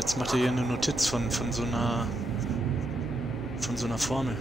jetzt macht er hier eine Notiz von, von so einer von so einer Formel.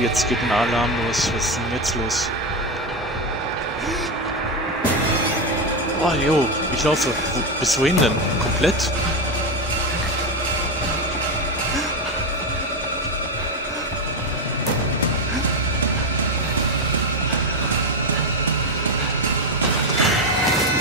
Jetzt geht ein Alarm los. Was ist denn jetzt los? Oh, jo, ich laufe. Wo, bis wohin denn? Komplett?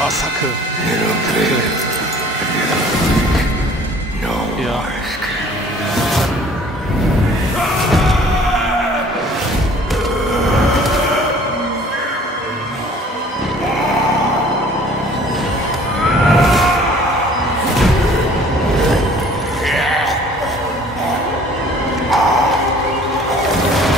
Ah, oh, Facke. Ja.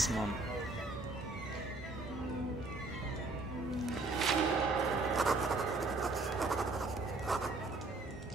Krass, Mann.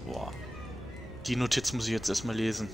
Boah. Die Notiz muss ich jetzt erstmal lesen.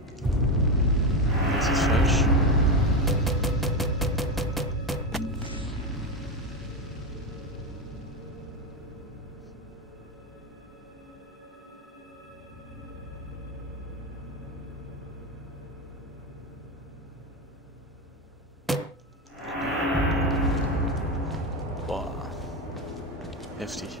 Heftig.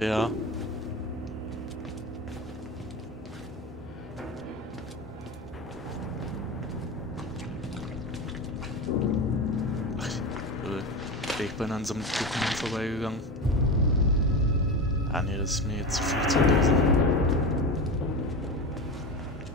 Ja. Ach, äh, bin ich beinahe an so einem Dokument vorbeigegangen. Ah ne, das ist mir jetzt zu viel zu lesen.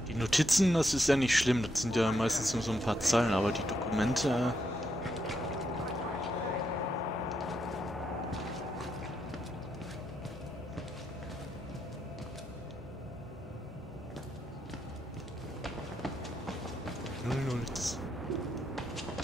Die Notizen, das ist ja nicht schlimm, das sind ja meistens nur so ein paar Zeilen, aber die Dokumente...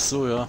so, ja.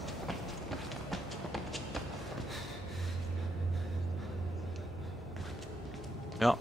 Ja.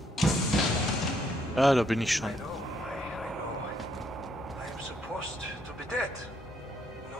Ja, da bin ich schon. I know, I, I know. I am supposed to be dead. No,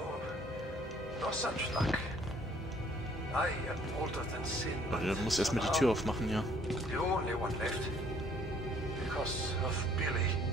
no such luck. I am older than sin. Warte, Da muss erstmal die Tür aufmachen, ja. The only one left. Because of Billy.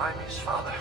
I'm his father.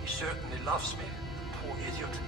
He certainly loves me, poor idiot.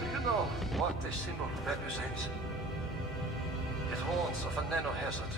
Do you know what this symbol represents? It warns of a nanohazard.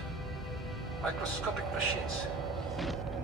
Microscopic machines.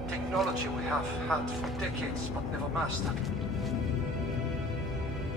Technology we have had for decades but never mastered.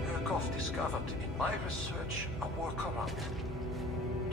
Murkoff discovered in my research a workaround.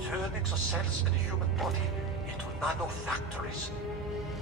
Turning the cells in the human body into nanofactories.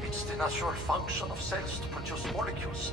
It's the natural function of cells to produce molecules,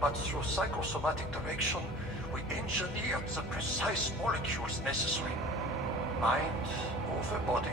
but through psychosomatic direction, we engineered the precise molecules necessary. Mind over body.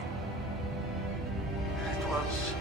It was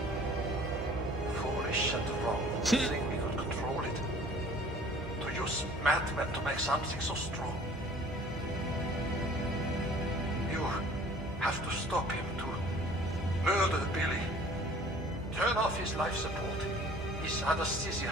foolish and wrong to think we could control it. To use madmen to make something so strong. You have to stop him to murder Billy. Turn off his life support, his anesthesia.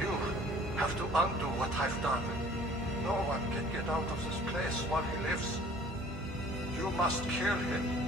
You have to undo what I've done. No one can get out of this place while he lives. You must kill him.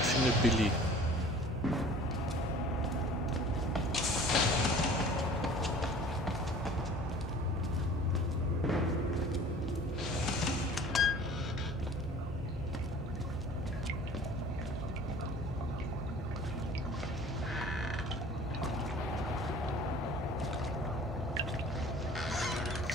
Finde Billy.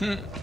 Hmm.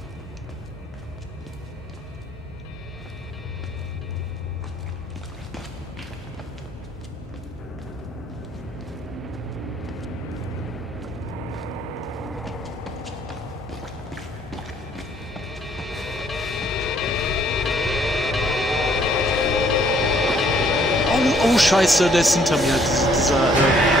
Scheiße, der ist hinter mir. Dieser, äh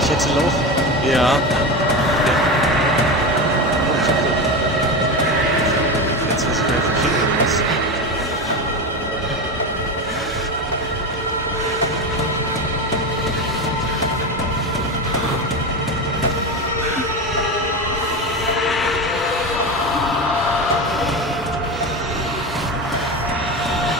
ich hätte laufen. Ja.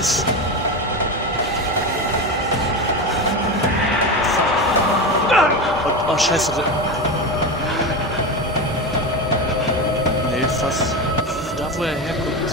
Oh, scheiße. Oh, scheiße. Nee, fast. Da, wo er herkommt.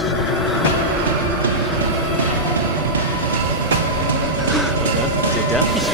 Der, der, der hat mich.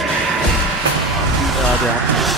Ja, der hat mich.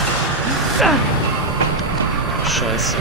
Scheiße.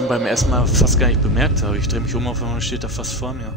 Den beim ersten Mal fast gar nicht bemerkt habe. Ich drehe mich um, auf einmal steht er fast vor mir.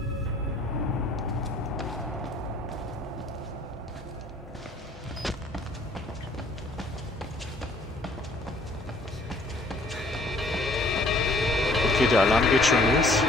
Okay, der Alarm geht schon los.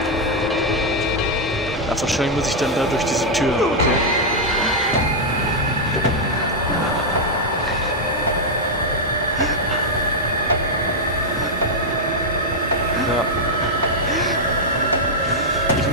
Ach, wahrscheinlich muss ich dann da durch diese Tür, okay.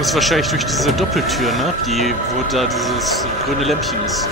Muss wahrscheinlich durch diese Doppeltür, ne? Die, wo da dieses grüne Lämpchen ist.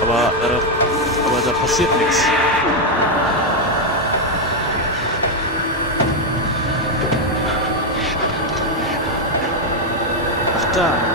Aber, äh, aber da passiert nichts. Ach da.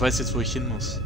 Ich weiß jetzt, wo ich hin muss.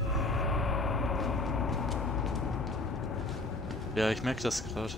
Ja, ich merke das gerade.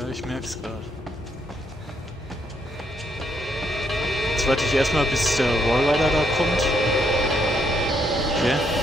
Ja, ich merke es gerade. Jetzt warte ich erstmal, bis der Wallrider da kommt. Okay.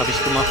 Hab ich gemacht.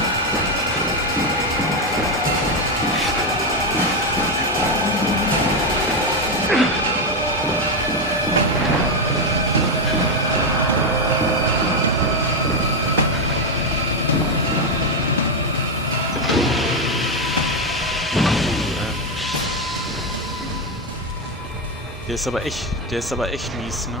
Der ist aber echt, der ist aber echt mies, ne?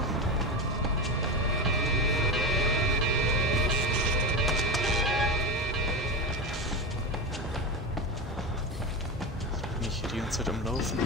Bin ich hier die ganze Zeit am Laufen?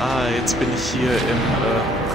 Ah, jetzt bin ich hier im, äh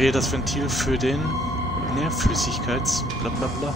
Drehe das Ventil für den ne, Flüssigkeits... bla bla bla.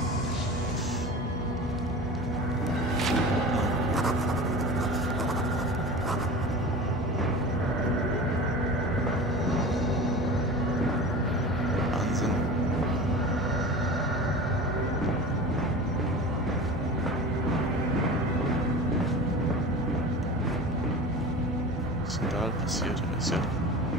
passiert ist, ja.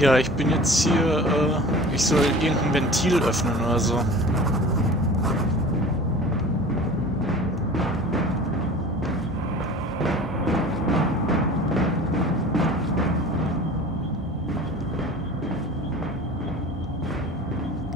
Ja, ich bin jetzt hier, äh, ich soll irgendein Ventil öffnen oder so.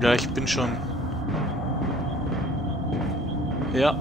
Ja, ich bin schon. Ja.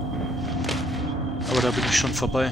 Aber da bin ich schon vorbei.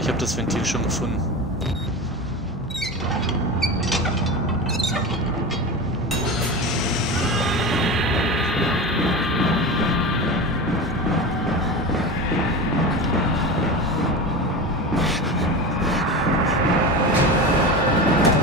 Ich habe das Ventil schon gefunden.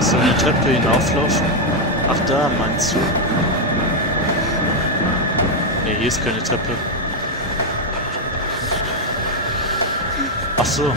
So eine Treppe hinauflaufen? Ach da, meinst du? Ne, hier ist keine Treppe. Ach so.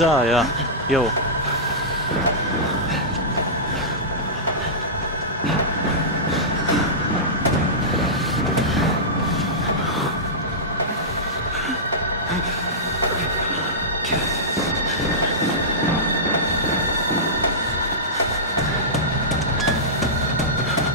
Da, ja. Jo.